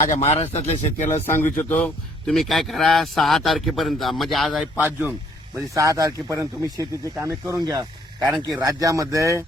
माझ्या महाराष्ट्रातल्या शेतकऱ्याला सांगू इच्छितो तुम्ही काय करा सहा तारखेपर्यंत म्हणजे आज आहे पाच जून म्हणजे सहा तारखेपर्यंत तुम्ही शेतीची कामे करून घ्या. कारण की राज्यामध्ये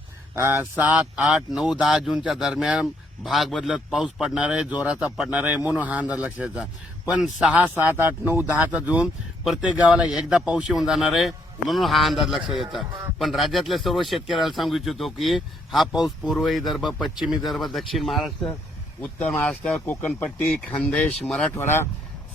सात आठ नऊ दहा जूनच्या दरम्यान भाग बदलत पाऊस पडणार आहे जोराचा पडणार आहे म्हणून हा अंदाज लक्षाचा पण सहा सात आठ नऊ दहाचा जून प्रत्येक गावाला एकदा पाऊस येऊन जाणार आहे म्हणून हा अंदाज लक्षात येतो पण राज्यातल्या सर्व शेतकऱ्याला सांगू इच्छितो की हा पाऊस पूर्व विदर्भ पश्चिम विदर्भ दक्षिण महाराष्ट्र उत्तर महाराष्ट्र कोकणपट्टी खानदेश मराठवाडा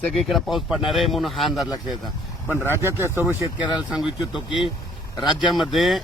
सगळीकडे पाऊस पडणार आहे म्हणून हा अंदाज लक्षात येतात पण राज्यातल्या सर्व शेतकऱ्याला सांगू इच्छितो की राज्यामध्ये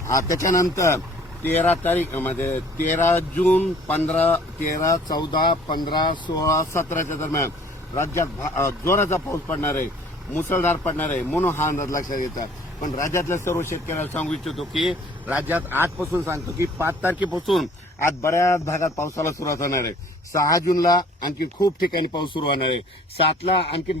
त्याच्यानंतर तेरा तारीख म्हणजे तेरा जून पंधरा तेरा चौदा पंधरा सोळा सतराच्या दरम्यान राज्यात भा- जोराचा पाऊस पडणार आहे. मुसळधार पडणार आहे म्हणून हा अंदाज लक्षात येतात. पण राज्यातल्या सर्व शेतकऱ्याला सांगू इच्छितो की राज्यात आजपासून सांगतो की पाच तारखेपासून आज बऱ्याच भागात पावसाला सुरुवात होणार आहे. सहा जूनला आणखी खूप ठिकाणी पाऊस सुरू होणार आहे. सातला आणखीन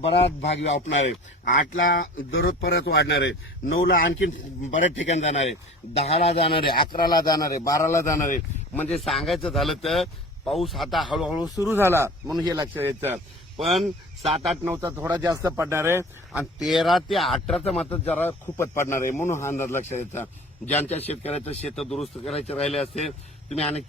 बराच भाग व्यापणार आहे. आठला दररोज परत वाढणार आहे. नऊला आणखी बऱ्याच ठिकाणी जाणार आहे. दहाला जाणार आहे अकराला जाणार आहे बाराला जाणार आहे. म्हणजे सांगायचं झालं तर पाऊस आता हळूहळू सुरू झाला म्हणून हे लक्षात येतं. पण सात आठ नऊचा थोडा जास्त पडणार आहे. आणि तेरा ते अठराचा मात्र जरा खूपच पडणार आहे म्हणून हा अंदाज लक्षात द्यायचा ज्यांच्या शेतकऱ्याचं शेतं दुरुस्त करायचे राहिले असेल तुम्ही अनेक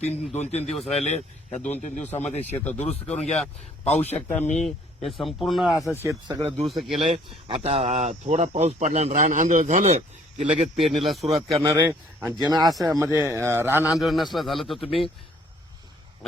तीन दोन तीन दिवस राहिले. या दोन तीन दिवसामध्ये शेतं दुरुस्त करून घ्या. पाहू शकता मी हे संपूर्ण असं शेत सगळं दुरुस्त केलंय. आता थोडा पाऊस पडला आणि रान आंधळ झालं की लगेच पेरणीला सुरुवात करणार आहे. आणि ज्यांना असं म्हणजे रान आंधळ नसलं झालं तर तुम्ही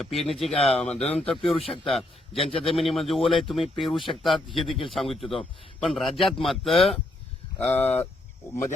पेरणीची नंतर पेरू शकता. ज्यांच्या जमिनीमध्ये ओल आहे तुम्ही पेरू शकतात हे देखील सांगू इच्छितो. पण राज्यात मात्रमध्ये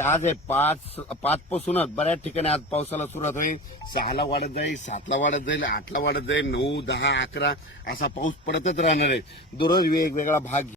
आज आहे पाच पाच पासूनच बऱ्याच ठिकाणी आज पावसाला सुरुवात होईल. सहाला वाढत जाईल सातला वाढत जाईल आठला वाढत जाईल नऊ दहा अकरा असा पाऊस पडतच राहणार आहे. दररोज वेगवेगळा भाग